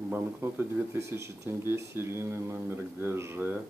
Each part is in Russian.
Банкнота 2000 тенге, серийный номер ГЖ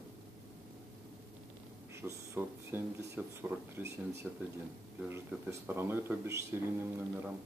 670 43 71. Лежит этой стороной, то бишь серийным номером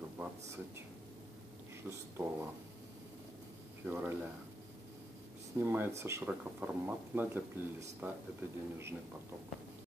26 февраля. Снимается широкоформатно для плейлиста «Это денежный поток».